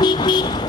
beep beep.